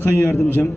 Bakan Yardımcım,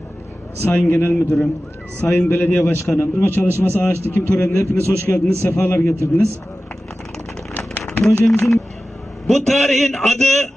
Sayın Genel Müdürüm, Sayın Belediye Başkanım, Durma Çalışması Ağaç Dikim Töreni'ne hepiniz hoş geldiniz, sefalar getirdiniz. Projemizin Bu tarihin adı,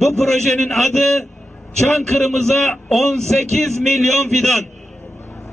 bu projenin adı Çankırı'mıza 18 milyon fidan.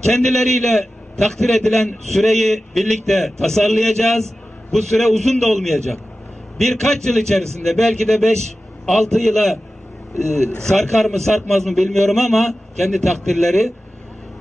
Kendileriyle takdir edilen süreyi birlikte tasarlayacağız. Bu süre uzun da olmayacak. Birkaç yıl içerisinde belki de 5-6 yıla e, sarkar mı sarkmaz mı bilmiyorum ama kendi takdirleri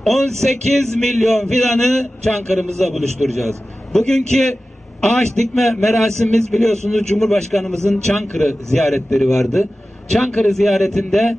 18 milyon fidanı Çankırı'mızda buluşturacağız. Bugünkü ağaç dikme merasimimiz biliyorsunuz Cumhurbaşkanımızın Çankırı ziyaretleri vardı. Çankırı ziyaretinde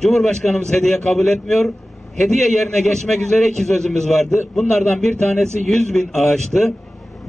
Cumhurbaşkanımız hediye kabul etmiyor. Hediye yerine geçmek üzere iki sözümüz vardı. Bunlardan bir tanesi 100 bin ağaçtı.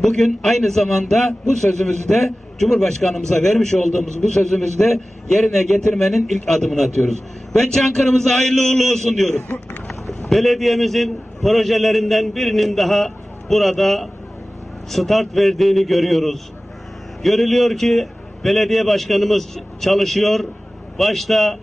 Bugün aynı zamanda bu sözümüzü de Cumhurbaşkanımıza vermiş olduğumuz bu sözümüzü de yerine getirmenin ilk adımını atıyoruz. Ben Çankırı'mıza hayırlı uğurlu olsun diyorum. belediyemizin projelerinden birinin daha burada start verdiğini görüyoruz. Görülüyor ki belediye başkanımız çalışıyor. Başta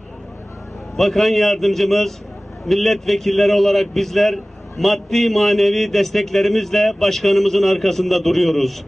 bakan yardımcımız, milletvekilleri olarak bizler maddi manevi desteklerimizle başkanımızın arkasında duruyoruz.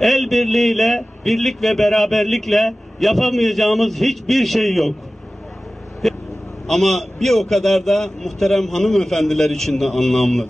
El birliğiyle, birlik ve beraberlikle yapamayacağımız hiçbir şey yok. Ama bir o kadar da muhterem hanımefendiler için de anlamlı.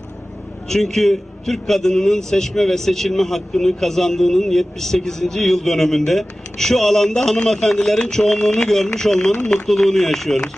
Çünkü Türk kadınının seçme ve seçilme hakkını kazandığının 78. yıl dönümünde şu alanda hanımefendilerin çoğunluğunu görmüş olmanın mutluluğunu yaşıyoruz.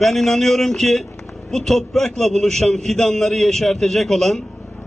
Ben inanıyorum ki bu toprakla buluşan fidanları yeşertecek olan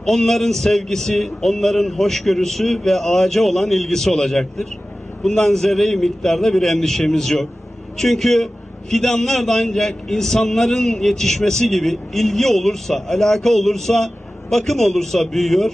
onların sevgisi, onların hoşgörüsü ve ağaca olan ilgisi olacaktır. Bundan zerreyi miktarda bir endişemiz yok. Çünkü fidanlar da ancak insanların yetişmesi gibi ilgi olursa, alaka olursa, bakım olursa büyüyor.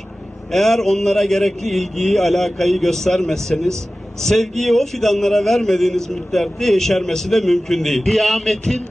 Eğer onlara gerekli ilgiyi, alakayı göstermezseniz, sevgiyi o fidanlara vermediğiniz müddetçe yeşermesi de mümkün değil. kıyametin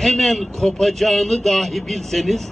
hemen kopacağını dahi bilseniz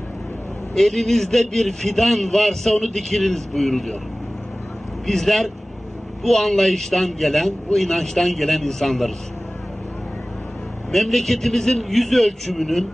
elinizde bir fidan varsa onu dikiniz buyuruluyor. Bizler bu anlayıştan gelen, bu inançtan gelen insanlarız. Memleketimizin yüz ölçümünün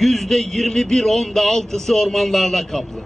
yüzde 21 onda altısı ormanlarla kaplı.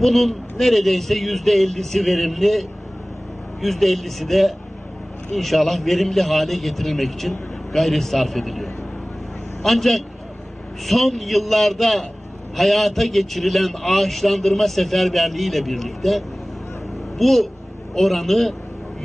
Bunun neredeyse yüzde 50'si verimli, yüzde 50'si de inşallah verimli hale getirilmek için gayret sarf ediliyor. Ancak son yıllarda hayata geçirilen ağaçlandırma seferberliği ile birlikte bu oranı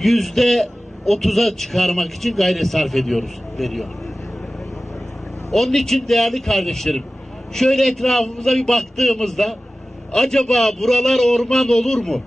yüzde otuza çıkarmak için gayret sarf ediyoruz, veriyor. Onun için değerli kardeşlerim, şöyle etrafımıza bir baktığımızda acaba buralar orman olur mu?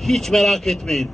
Hiç merak etmeyin.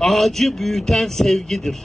Ağacı büyüten sevgidir.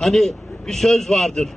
Hani bir söz vardır.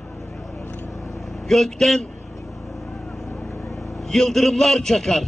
Gökten yıldırımlar çakar.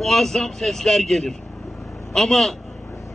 Muazzam sesler gelir. Ama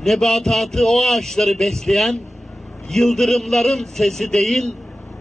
nebatatı o ağaçları besleyen yıldırımların sesi değil,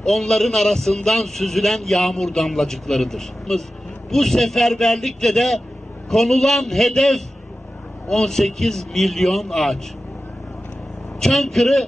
onların arasından süzülen yağmur damlacıklarıdır. Bu seferberlikte de konulan hedef 18 milyon ağaç. Çankırı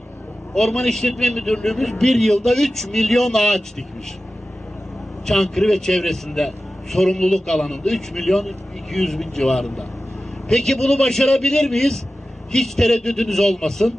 Orman İşletme Müdürlüğümüz bir yılda 3 milyon ağaç dikmiş. Çankırı ve çevresinde sorumluluk alanında 3 milyon 200 bin civarında. Peki bunu başarabilir miyiz? Hiç tereddüdünüz olmasın.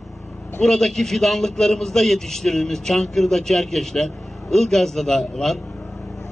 Buradaki fidanlıklarımızda yetiştirdiğimiz Çankırı'da, Çerkeş'te, Ilgaz'da da var.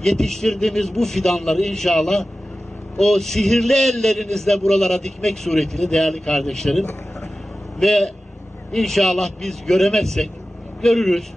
Yetiştirdiğimiz bu fidanları inşallah o sihirli ellerinizle buralara dikmek suretiyle değerli kardeşlerim ve inşallah biz göremezsek görürüz.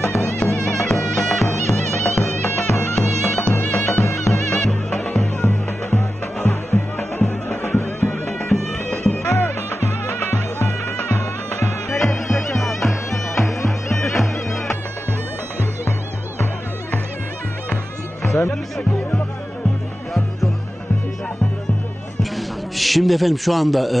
Şimdi efendim şu anda e,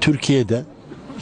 Türkiye'de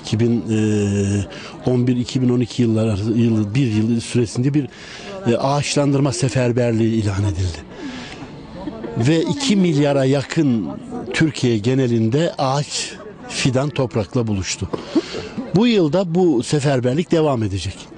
2011-2012 yıllar yıl, bir yıl süresinde bir e, ağaçlandırma seferberliği ilan edildi. Ve 2 milyara yakın Türkiye genelinde ağaç fidan toprakla buluştu. Bu yılda bu seferberlik devam edecek.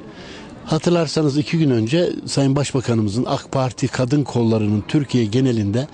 Hatırlarsanız iki gün önce Sayın Başbakanımızın AK Parti kadın kollarının Türkiye genelinde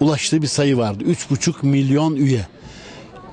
ulaştığı bir sayı vardı. 3,5 milyon üye.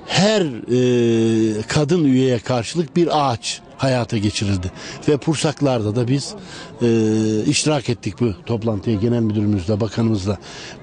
Her e, kadın üyeye karşılık bir ağaç hayata geçirildi. Ve Pursaklar'da da biz e, iştirak ettik bu toplantıya genel müdürümüzle, bakanımızla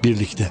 birlikte.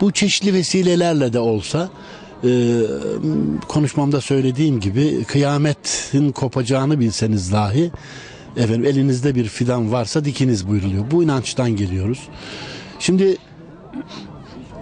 Bu çeşitli vesilelerle de olsa e, konuşmamda söylediğim gibi kıyametin kopacağını bilseniz dahi efendim elinizde bir fidan varsa dikiniz buyuruluyor. Bu inançtan geliyoruz. Şimdi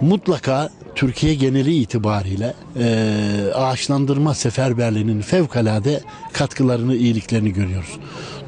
mutlaka Türkiye geneli itibariyle e, ağaçlandırma seferberliğinin fevkalade katkılarını, iyiliklerini görüyoruz.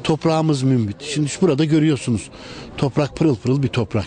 Toprağımız mümbit. Şimdi burada görüyorsunuz. Toprak pırıl pırıl bir toprak.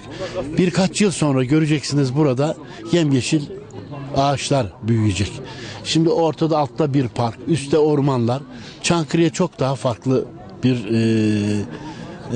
Birkaç yıl sonra göreceksiniz burada yemyeşil ağaçlar büyüyecek. Şimdi ortada altta bir park, üstte ormanlar. Çankırı'ya çok daha farklı bir e,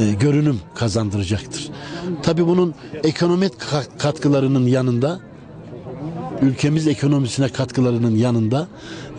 e, görünüm kazandıracaktır. Tabii bunun ekonomik ka- katkılarının yanında ülkemiz ekonomisine katkılarının yanında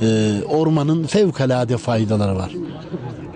e, ormanın fevkalade faydaları var.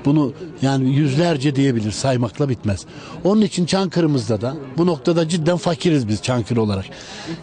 Bunu yani yüzlerce diyebilir saymakla bitmez. Onun için Çankırı'mızda da bu noktada cidden fakiriz biz Çankırı olarak.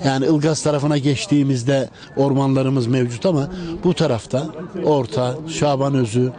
Yani Ilgaz tarafına geçtiğimizde ormanlarımız mevcut ama bu tarafta Orta, Şabanözü,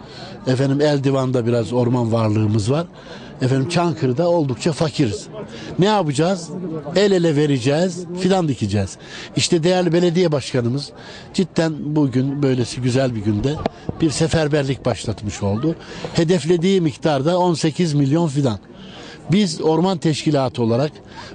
efendim Eldivan'da biraz orman varlığımız var. Efendim Çankırı'da oldukça fakiriz. Ne yapacağız? El ele vereceğiz, fidan dikeceğiz. İşte değerli belediye başkanımız cidden bugün böylesi güzel bir günde bir seferberlik başlatmış oldu. Hedeflediği miktarda 18 milyon fidan. Biz orman teşkilatı olarak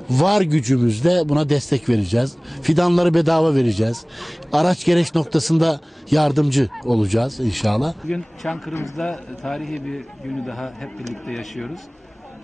var gücümüzle buna destek vereceğiz. Fidanları bedava vereceğiz. Araç gereç noktasında yardımcı olacağız inşallah. Bugün Çankırı'mızda tarihi bir günü daha hep birlikte yaşıyoruz.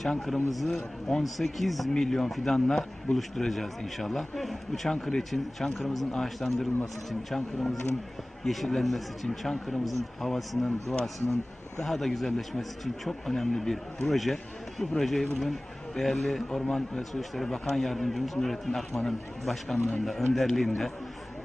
Çankırı'mızı 18 milyon fidanla buluşturacağız inşallah. Bu Çankırı için, Çankırı'mızın ağaçlandırılması için, Çankırı'mızın yeşillenmesi için, Çankırı'mızın havasının, doğasının daha da güzelleşmesi için çok önemli bir proje. Bu projeyi bugün değerli Orman ve Su İşleri Bakan Yardımcımız Nurettin Akman'ın başkanlığında, önderliğinde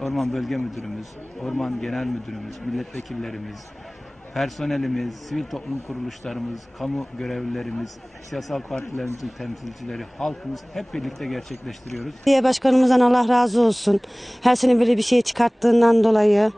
Orman Bölge Müdürümüz, Orman Genel Müdürümüz, milletvekillerimiz, personelimiz, sivil toplum kuruluşlarımız, kamu görevlilerimiz, siyasal partilerimizin temsilcileri, halkımız hep birlikte gerçekleştiriyoruz. Belediye başkanımızdan Allah razı olsun. Her sene böyle bir şey çıkarttığından dolayı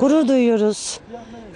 gurur duyuyoruz.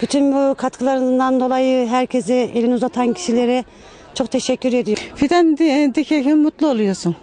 Bütün bu katkılarından dolayı herkese elini uzatan kişilere çok teşekkür ediyorum. Fidan di- dikerken mutlu oluyorsun.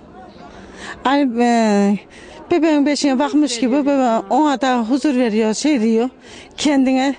Hani e, bebeğin beşiğine bakmış gibi bebeğe ona da huzur veriyor, şey diyor. Kendine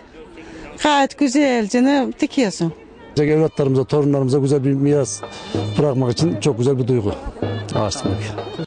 gayet güzelce dikiyorsun. Evlatlarımıza, torunlarımıza güzel bir miras bırakmak için çok güzel bir duygu. Ağaç dikmek.